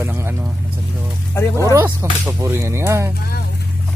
pa ng ano, ng sandok. Ari mo na. Oras, kung sa paboringan niya. Wow.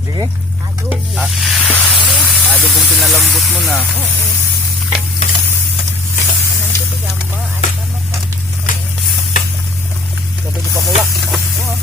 Sige. Adobo. Ah, ado kung pinalambot mo na. Oo. Anong tubig mo? At tama pa. Sabi ko pa mula. Oo.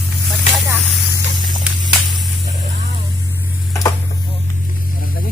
Ano lagi?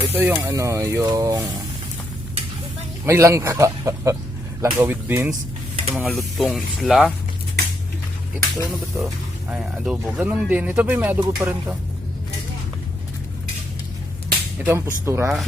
Ito yung ano, yung may langka. langka with beans. Ito mga lutong isla. Ito ano ba to? Ay, adobo. Ganun din. Ito ba may adobo pa rin to? Ito ang pustura.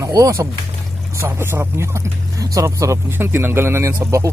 Nako, sab sarap-sarap niyan. Sarap-sarap niyan. Tinanggalan na niyan sa baho.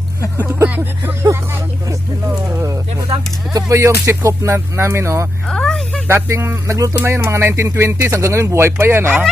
Ito pa yung cook na, namin, oh. Dating nagluto na yun, mga 1920s. Hanggang ngayon, buhay pa yan, ha?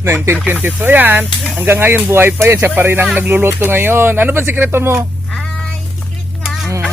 1920s pa yan. Hanggang ngayon, buhay pa yan. Siya pa rin ang nagluluto ngayon. Ano ba sikreto mo? Ay, secret nga. Mm.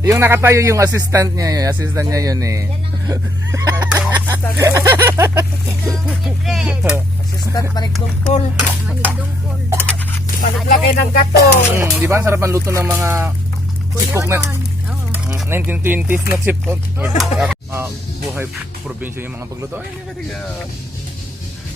Yung nakatayo yung assistant niya yun. Assistant niya yun, eh. Assistant panik dungkol. Paniglagay ng gatong. Mm, di ba? Sarap ang luto ng mga chip cook na... Oo. Mm, 1920s na chip cook. Ah, buhay probinsya yung mga pagluto. Ay, di ba? Di ba?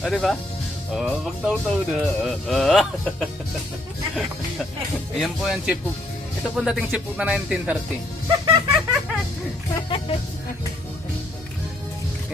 Ah, di ba? Oh, magtaw-taw na. Ah, ah. Ayan po yung chip cook. Ito po dating chip cook na 1930.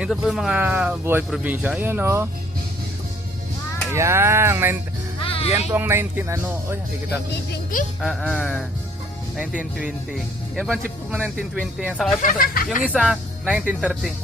Ito po yung mga buhay probinsya. Ayan oh. Ayan. Yan po ang 19 ano. Oh, yan, kikita. 2020? Ah, ah. 1920. Yan pa ang chip cook na 1920. Yan, sa, yung isa, 1930.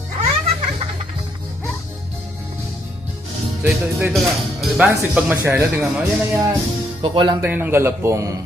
So ito, ito, ito nga. Advanced pag masyado, tingnan mo. Yan na yan. Kukuha lang tayo ng galapong.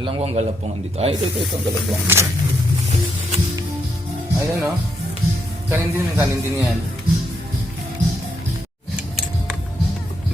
Alam ko ang galapong andito. Ay, ito, ito, ito, ang galapong. Ayan, no? Kanin din, kanin din yan.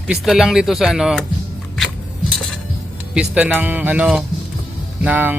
Pista lang dito sa ano, pista ng ano ng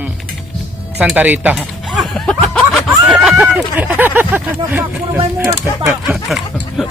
Santa Rita.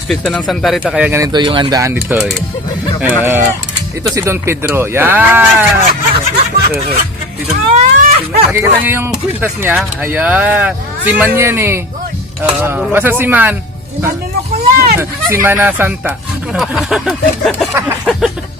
pista ng Santa Rita kaya ganito yung andaan dito eh. Uh, ito si Don Pedro. Yan. si Don, si, nakikita niyo yung kwintas niya? Ayan. Si Man yan eh. Uh, basta si Man. Manlilo ko yan! si Mana Santa.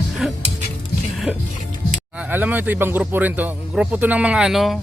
Ah, alam mo ito ibang grupo rin to. Grupo to ng mga ano,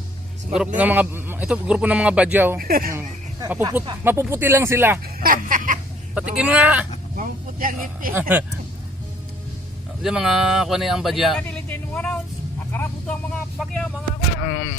grupo ng mga ito grupo ng mga badyaw. Mapuput, mapuputi lang sila. Patikin mo nga. Mamuputi ang ngiti. Diyan mga kuha na ang badya. Dilitin mo rounds. Akara po to ang mga bagya, mga ako. Um,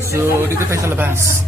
So, dito tayo sa labas.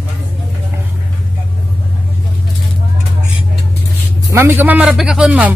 Mami ka, ma'am. Marapit ka kon, ma'am.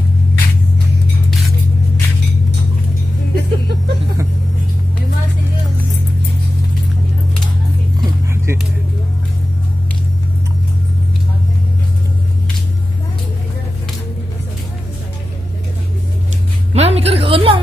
Mami, ka kon, ma'am.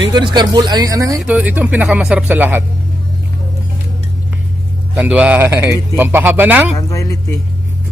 Yung kanis karbol, ay, ano nga, ito, ito ang pinakamasarap sa lahat. Tanduay. Pampahaba ng? Tanduay liti.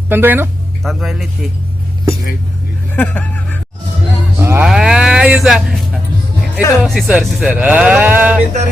Tanduay, no? Tanduay liti. Ay, isa. Ito, si sir, si sir. Ah. Nila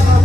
ka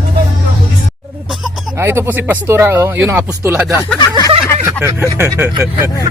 Ah, ito po si Pastora, oh. Yun ang apostolada.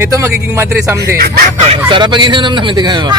ito magiging madre someday. Sarap ang ininom namin, tingnan mo.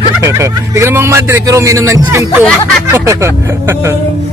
tingnan mo ang madre, pero uminom ng chimpong.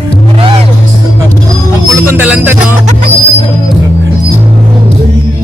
ang pulot ng dalanda, no?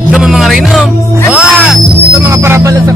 Ito mga rainom. Ah! Ito mga parabala sa...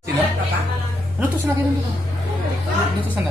Sino? Ano to sa nakita dito? Dito sana.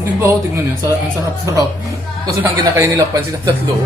Hindi ba tignan niyo, sa, ang sarap-sarap. Kaso lang kinakain nila pansin na tatlo.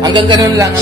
Hanggang ganun lang.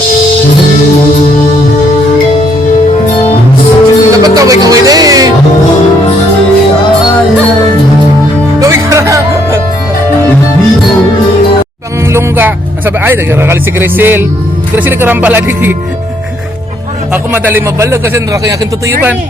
Dapat kaway-kaway na eh. Kaway ka na. Panglungga. Sabi, ay, nagkakalit si Grisel. Grisel nagkaramba lagi. Ako madali mabalag kasi naraking aking tutuyutan.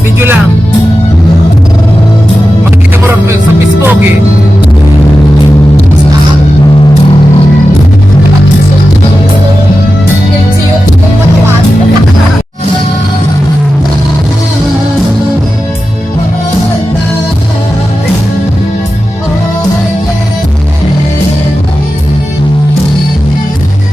Video lang.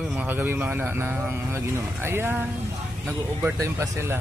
Yung mga kagawing mga na, na nag-inom. Ayan. Nag-overtime pa sila.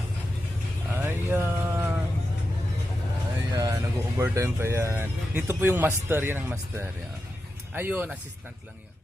Ayan. Ayan. Nag-overtime pa yan. Dito po yung master. Yan ang master. Yan. Ayun. Assistant lang yun.